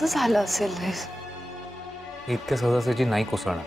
कसं झालं असेल इतक्या सहजासहजी नाही कोसळणार.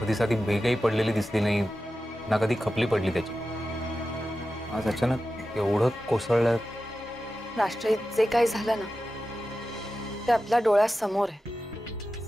कधी साधी बेगाई पडलेली दिसली नाही ना कधी खपली पडली त्याची. आज अचानक एवढं कोसळलं राष्ट्रहित जे काही झालं ना ते आपल्या डोळ्यासमोर आहे.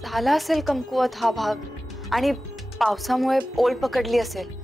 झाला असेल कमकुवत हा भाग आणि पावसामुळे ओल पकडली असेल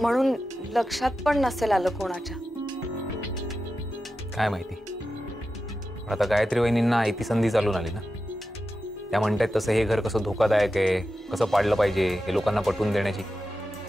म्हणून लक्षात पण नसेल आलं कोणाच्या. काय माहिती? आता गायत्री वहिनींना आयती संधी चालून आली ना. त्या म्हणतायत तसं हे घर कसं धोकादायक आहे, कसं पाडलं पाहिजे, हे लोकांना पटवून देण्याची.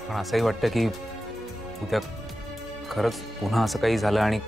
पण असंही वाटतं की उद्या खरंच पुन्हा असं काही झालं आणि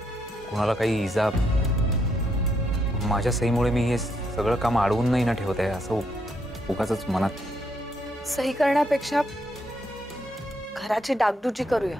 कुणाला काही इजा. माझ्या सहीमुळे मी हे सगळं काम अडवून नाही ना ठेवत आहे, असं उगाच मनात. सही करण्यापेक्षा घराची डागडुजी करूया.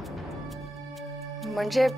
म्हणजे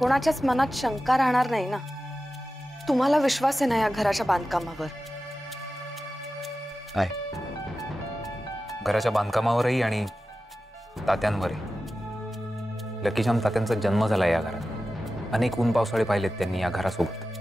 कोणाच्याच मनात शंका राहणार नाही ना. तुम्हाला विश्वास आहे ना या घराच्या बांधकामावर? आहे. घराच्या बांधकामावरही आणि तात्यांवरही. लकीशाम तात्यांचा जन्म झाला या घरात. अनेक ऊन पावसाळे पाहिलेत त्यांनी या घरासोबत.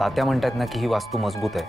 तात्या म्हणतात ना की ही वास्तू मज़बूत आहे.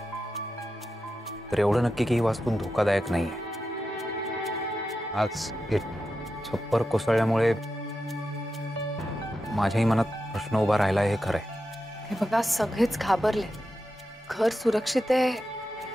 तर एवढं नक्की की ही वास्तू धोकादायक नाही आहे आज हे छप्पर कोसळल्यामुळे माझ्याही मनात प्रश्न उभा राहिला हे खरं आहे हे बघा सगळेच घाबरले घर सुरक्षित आहे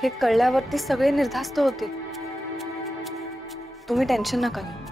हे कळल्यावरती सगळे निर्धास्त होते. तुम्ही टेन्शन नका घेऊ.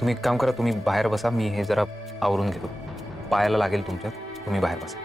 तुम्ही काम करा तुम्ही बाहेर बसा मी हे जरा आवरून घेतो. पायाला लागेल तुमच्या तुम्ही बाहेर बसा.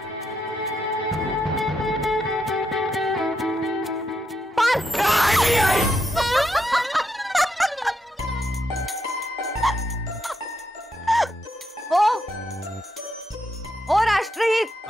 हो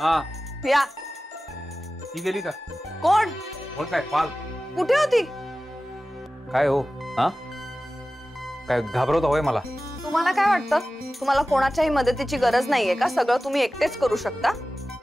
हा. या. ती गेली का? कोण? कोण काय? पाल. कुठे होती? काय हो? हा? काय घाबरवत हवंय मला? तुम्हाला काय वाटतं? तुम्हाला कोणाच्याही मदतीची गरज नाहीये का? सगळं तुम्ही एकटेच करू शकता?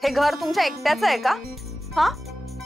हे घर तुमच्या एकट्याच आहे का? हा?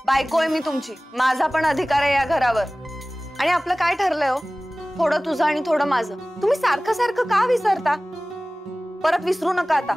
बायको आहे मी तुमची. माझा पण अधिकार आहे या घरावर. आणि आपलं काय ठरलंय हो? थोडं तुझं आणि थोडं माझं. तुम्ही सारखं सारखं का विसरता? परत विसरू नका आता.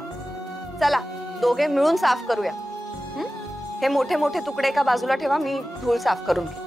चला. दोघे मिळून साफ़ करूया. हे? मोठे मोठे तुकडे एका बाजूला ठेवा मी धूळ साफ़ करून घेते.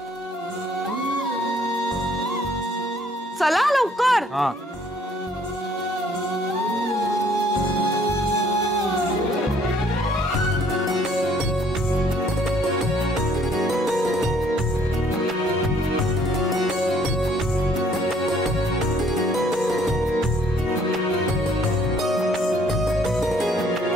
चला लवकर. हा.